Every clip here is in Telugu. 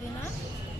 దీనా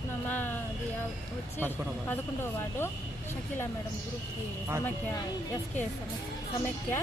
నా మాది వచ్చి పదకొండవ వార్డు. షకీలా మేడం గ్రూప్కి సమైక్య ఎస్కే సమ- సమైక్య.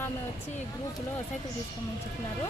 ఆమె వచ్చి గ్రూపులో సైకిల్ తీసుకోమని చెప్పినారు.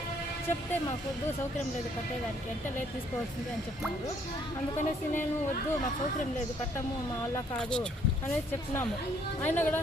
చెప్తే మాకు వద్దు సౌకర్యం లేదు కట్టేదానికి అంటే లేదు తీసుకోవాల్సింది అని చెప్పినారు. అందుకనేసి నేను వద్దు మాకు సౌకర్యం లేదు కట్టము మా వల్ల కాదు అనేది చెప్పినాము. అయినా కూడా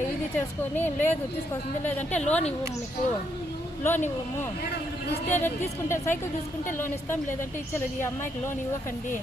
ఇది చేసుకొని లేదు తీసుకోవాల్సింది లేదంటే లోన్ ఇవ్వము మీకు. లోన్ ఇవ్వము. ఇస్తే తీసుకుంటే సైకిల్ తీసుకుంటే లోన్ ఇస్తాం లేదంటే ఇచ్చలేదు. ఈ అమ్మాయికి లోన్ ఇవ్వకండి.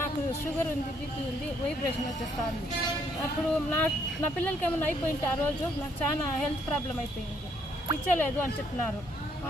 నాకు షుగర్ ఉంది బీపీ ఉంది వైబ్రేషన్ వచ్చేస్తా ఉంది అప్పుడు నా నా పిల్లలకి ఏమైనా అయిపోయింటే ఆ రోజు నాకు చాలా హెల్త్ ప్రాబ్లం అయిపోయింది. ఇచ్చలేదు అని చెప్పినారు.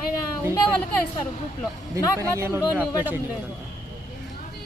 ఆయన ఉండే వాళ్ళకే ఇస్తారు గ్రూప్లో. నాకు మాత్రం లోన్ ఇవ్వడం లేదు.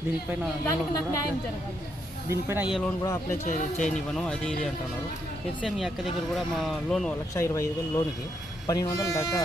దీనిపైన దానికి నాకు న్యాయం జరగాలి. దీనిపైన ఏ లోన్ కూడా అప్లై చే చేయనివ్వను. అది ఇది అంటున్నారు. ఎక్సే మీ అక్క దగ్గర కూడా మా లోన్ లక్ష ఇరవై ఐదు వేలు లోన్కి పన్నెండు వందల దాకా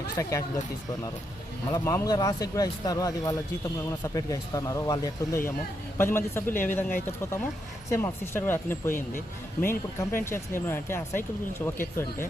ఎక్స్ట్రా క్యాష్ కూడా తీసుకున్నారు మళ్ళీ మామూలుగా రాసేకి కూడా ఇస్తారు అది వాళ్ళ జీతం కూడా సపరేట్గా ఇస్తున్నారు వాళ్ళు ఎట్లుందో ఏమో. పది మంది సభ్యులు ఏ విధంగా అయితే పోతామో సేమ్ మా సిస్టర్ కూడా అట్లనే పోయింది. మెయిన్ ఇప్పుడు కంప్లైంట్ చేయాల్సింది ఏమంటే ఆ సైకిల్ గురించి ఒక ఎత్తు అంటే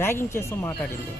ర్యాగింగ్ చేస్తూ మాట్లాడింది.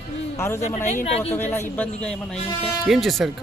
ఆ రోజు ఏమైనా అయ్యింటే ఒకవేళ ఇబ్బందిగా ఏమైనా అయ్యింటే ఏం చేశారు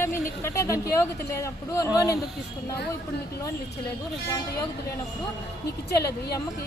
ఏమి నీకు కట్టేదానికి యోగ్యత లేనప్పుడు లోన్ ఎందుకు తీసుకున్నావు? ఇప్పుడు నీకు లోన్ ఇచ్చలేదు నీకు యోగ్యత లేనప్పుడు నీకు ఇచ్చేలేదు ఈ అమ్మకి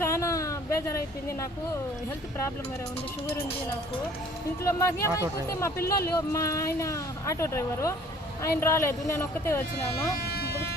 చాలా బేజారైపోయింది నాకు. హెల్త్ ప్రాబ్లం వేరే ఉంది షుగర్ ఉంది నాకు. ఇంట్లో మాకు ఏమైపోతే మా పిల్లలు మా ఆయన ఆటో డ్రైవరు ఆయన రాలేదు నేను ఒక్కతే వచ్చినాను.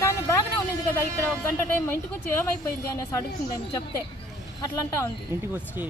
కానీ బాగానే ఉన్నది కదా ఇక్కడ ఒక గంట టైం ఇంటికి వచ్చి ఏమైపోయింది అనేసి అడుగుతుంది ఆమె చెప్తే. అట్లంటా ఉంది. ఇంటికి వచ్చి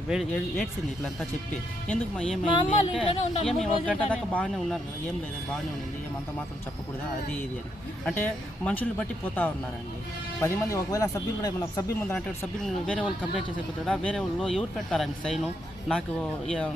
ఏడ్చింది ఇట్లంతా చెప్పి. ఎందుకు మా ఏమైంది అమ్మ ఇంట్లోనే ఉన్నారు, ఒక గంట దాకా బాగానే ఉన్నారు ఏం లేదు బాగానే ఉంది అంత మాత్రం చెప్పకూడదా? అది ఇది అని. అంటే మనుషులు బట్టి పోతా ఉన్నారండి. పది మంది ఒకవేళ సభ్యులు కూడా ఏమన్నా సభ్యులు ముందు అంటే సభ్యులు వేరే వాళ్ళు కంప్లైంట్ చేసేపోతాడా వేరే వాళ్ళు ఎవరు పెడతారని సైను? నాకు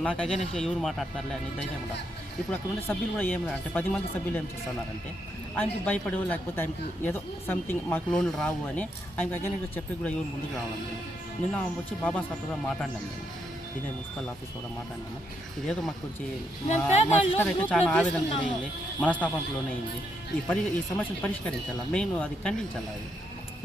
నాకు అగేనెస్ట్ ఎవరు మాట్లాడతారులే అని ధైర్యం కూడా. ఇప్పుడు అక్కడ ఉండే సభ్యులు కూడా ఏం అంటే పది మంది సభ్యులు ఏం చేస్తున్నారంటే ఆయనకి భయపడవు లేకపోతే ఆయనకి ఏదో సంథింగ్ మాకు లోన్లు రావు అని ఆయనకి అగేనెస్ట్ చెప్పి కూడా ఎవరు ముందుకు రావాలండి నిన్న ఆమె వచ్చి బాబా సార్ కూడా ఇదే మున్సిపల్ ఆఫీస్ కూడా మాట్లాడినాము ఇదేదో మాకు కొంచెం మా- సిస్టర్ అయితే చాలా ఆవేదన గురైంది మనస్తాపంకు లోనైంది ఈ పరి ఈ సమస్యను పరిష్కరించాలా? మెయిన్ అది ఖండించాలి అది?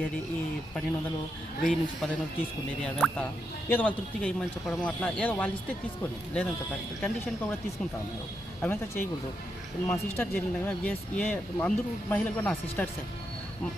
ఏది? ఈ పన్నెండు వందలు వెయ్యి నుంచి పదిహేను వందలు తీసుకునేది అదంతా? ఏదో వాళ్ళు తృప్తిగా ఇమ్మని చెప్పడము అట్లా ఏదో వాళ్ళు ఇస్తే తీసుకోండి. లేదని చెప్పారు కండిషన్ కూడా తీసుకుంటాం మేము. అవంతా చేయకూడదు. మా సిస్టర్ జరిగిన ఏ ఏ అందరూ మహిళలు కూడా నా సిస్టర్సే.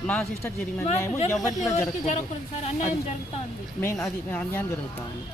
నా సిస్టర్ జరిగిన న్యాయము ఎవరికి కూడా జరగకూడదు. ఉంది. మెయిన్ అది అన్యాయం జరుగుతూ ఉంది.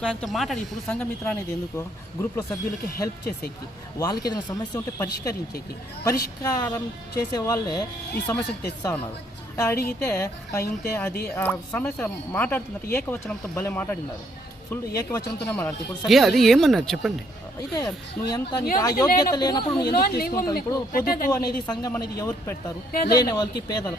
కాకపోతే మాట్లాడి ఇప్పుడు సంఘమిత్ర అనేది ఎందుకు గ్రూప్లో సభ్యులకి హెల్ప్ చేసేకి వాళ్ళకి ఏదైనా సమస్య ఉంటే పరిష్కరించేకి. పరిష్కారం చేసే వాళ్ళే ఈ సమస్యను తెస్తా ఉన్నారు. అడిగితే "ఆ, ఇంతే అది ఆ సమస్య మాట్లాడుతున్నట్టు ఏకవచనంతో భలే మాట్లాడినారు. ఫుల్ ఏకవచనంతోనే మాట్లాడుతుంది ఇప్పుడు అది ఏమన్నారు? చెప్పండి. అయితే నువ్వు ఎంత ఆ యోగ్యత లేనప్పుడు నువ్వు ఎందుకు తీసుకుంటావు ఇప్పుడు పొదుపు అనేది సంఘం అనేది ఎవరికి పెడతారు? లేని వాళ్ళకి పేదలు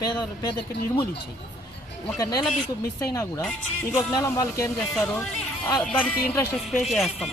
పేద పేదరికి నిర్మూలించాయి ఒక నెల మీకు మిస్ అయినా కూడా ఇంకొక నెల వాళ్ళకి ఏం చేస్తారు? దానికి ఇంట్రెస్ట్ పే చేస్తాం.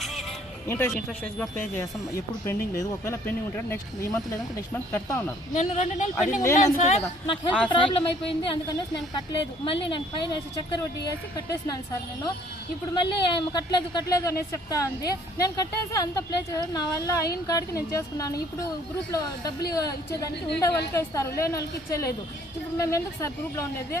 ఇంట్రెస్ట్ ఇంట్రెస్ట్ వేసి పే చేస్తాం. ఎప్పుడు పెండింగ్ లేదు. ఒకవేళ పెండింగ్ ఉంటే నెక్స్ట్ ఈ మంత్ లేదంటే నెక్స్ట్ మంత్ కడతా ఉన్నారు. నేను రెండు నెలలు పెండింగ్ ఉన్నాను సార్. నాకు హెల్త్ ప్రాబ్లం అయిపోయింది. అందుకనేసి నేను కట్టలేదు. మళ్ళీ నేను పైన వేసి చక్కెర వడ్డీ వేసి కట్టేసినాను సార్ నేను. ఇప్పుడు మళ్ళీ కట్టలేదు కట్టలేదు అనేసి చెప్తా ఉంది. నేను కట్టేసి అంత ప్లే నా వల్ల అయిన కాడికి నేను చేసుకున్నాను. ఇప్పుడు గ్రూప్లో డబ్బులు ఇచ్చేదానికి ఉండే వాళ్ళకే ఇస్తారు. లేని వాళ్ళకి ఇచ్చేలేదు ఇప్పుడు మేము ఎందుకు సార్ గ్రూప్లో ఉండేది?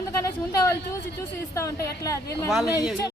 అందుకనేసి ఉండే వాళ్ళు చూసి చూసి ఇస్తా ఉంటే ఎట్లా? అది